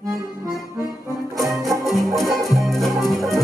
Thank you.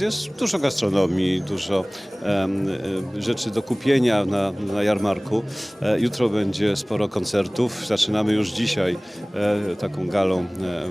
Jest dużo gastronomii, dużo e, rzeczy do kupienia na, na jarmarku. E, jutro będzie sporo koncertów. Zaczynamy już dzisiaj e, taką galą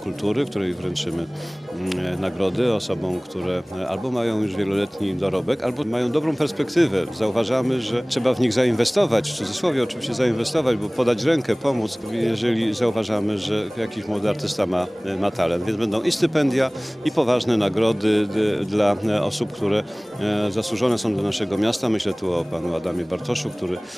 kultury, której wręczymy mm, nagrody osobom, które albo mają już wieloletni dorobek, albo mają dobrą perspektywę. Zauważamy, że trzeba w nich zainwestować, w cudzysłowie oczywiście zainwestować, bo podać rękę, pomóc, jeżeli zauważamy, że jakiś młody artysta ma, ma talent. Więc będą i stypendia, i poważne nagrody d- e, osób, które e, zasłużone są do naszego miasta. Myślę tu o panu Adamie Bartoszu, który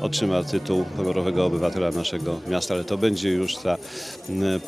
otrzyma tytuł honorowego obywatela naszego miasta, ale to będzie już ta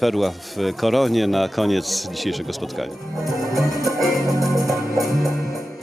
perła w koronie na koniec dzisiejszego spotkania.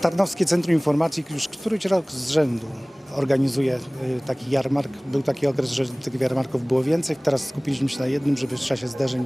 Tarnowskie Centrum Informacji już któryś rok z rzędu organizuje y, taki jarmark. Był taki okres, że tych jarmarków było więcej. Teraz skupiliśmy się na jednym, żeby w czasie zdarzeń y,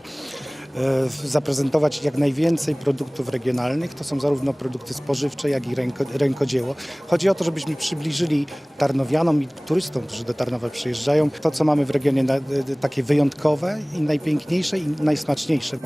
zaprezentować jak najwięcej produktów regionalnych. To są zarówno produkty spożywcze, jak i ręko, rękodzieło. Chodzi o to, żebyśmy przybliżyli Tarnowianom i turystom, którzy do Tarnowa przyjeżdżają, to, co mamy w regionie na, y, takie wyjątkowe i najpiękniejsze i najsmaczniejsze.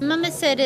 Mamy sery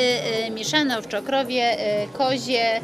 mieszane, owczokrowie, kozie,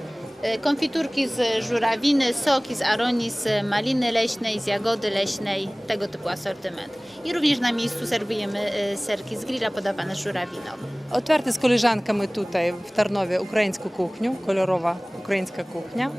konfiturki z żurawiny, soki z aronii, z maliny leśnej, z jagody leśnej, tego typu asortyment. I również na miejscu serwujemy y, serki z grilla podawane z żurawiną. Otwarty z koleżankami tutaj w Tarnowie ukraińską kuchnię, kolorowa ukraińska kuchnia.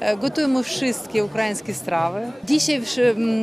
E, Gotujemy wszystkie ukraińskie strawy. Dzisiaj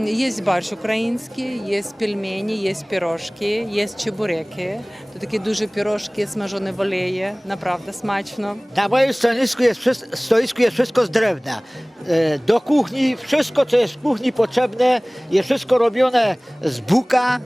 jest barsz ukraiński, jest pelmeni, jest pierożki, jest czebureki. To takie duże pierożki smażone w oleje, naprawdę smaczno. Na moim stoisku jest, wszystko, stoisku jest wszystko z drewna. E, Do kuchni, wszystko co jest w kuchni potrzebne, jest wszystko robione z buka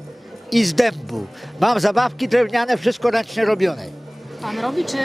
i z dębu. Mam zabawki drewniane, wszystko ręcznie robione. Pan robi czy...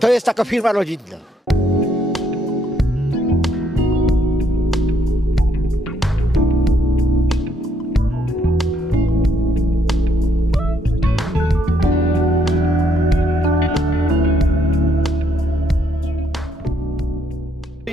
To jest taka firma rodzinna.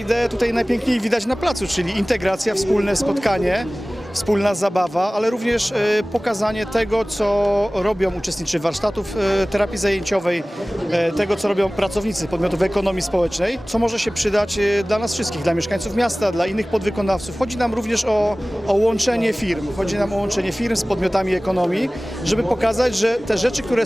Ideę tutaj najpiękniej widać na placu, czyli integracja, wspólne spotkanie, wspólna zabawa, ale również e, pokazanie tego, co robią uczestnicy warsztatów e, terapii zajęciowej, e, tego, co robią pracownicy podmiotów ekonomii społecznej, co może się przydać dla nas wszystkich, dla mieszkańców miasta, dla innych podwykonawców. Chodzi nam również o, o łączenie firm, chodzi nam o łączenie firm z podmiotami ekonomii, żeby pokazać, że te rzeczy, które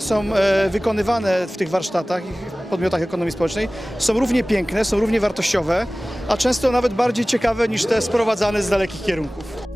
są wykonywane w tych warsztatach i podmiotach ekonomii społecznej są równie piękne, są równie wartościowe, a często nawet bardziej ciekawe niż te sprowadzane z dalekich kierunków.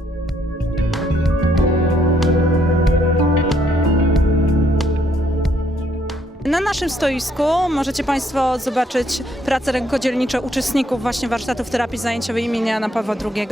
Na naszym stoisku możecie Państwo zobaczyć prace rękodzielnicze uczestników właśnie warsztatów terapii zajęciowej imienia Jana Pawła II.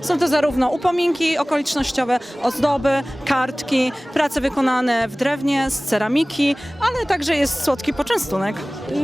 Są to zarówno upominki okolicznościowe, ozdoby, kartki, prace wykonane w drewnie, z ceramiki, ale także jest słodki poczęstunek.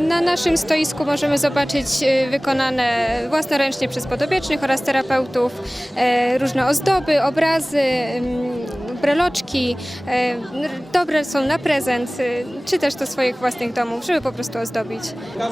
Na naszym stoisku możemy zobaczyć e, wykonane własnoręcznie przez podobiecznych oraz terapeutów e, różne ozdoby, obrazy, breloczki. e, Dobre są na prezent, e, czy też do swoich własnych domów, żeby po prostu ozdobić.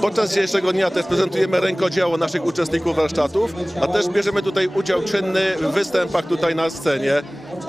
Podczas dzisiejszego dnia też prezentujemy rękodzieło naszych uczestników warsztatów, a też bierzemy tutaj udział czynny w występach tutaj na scenie.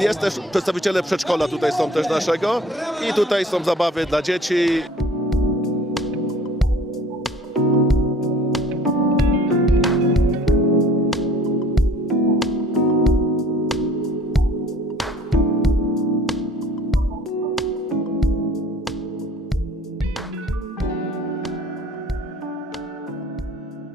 Jest też przedstawiciele przedszkola tutaj są też naszego i tutaj są zabawy dla dzieci.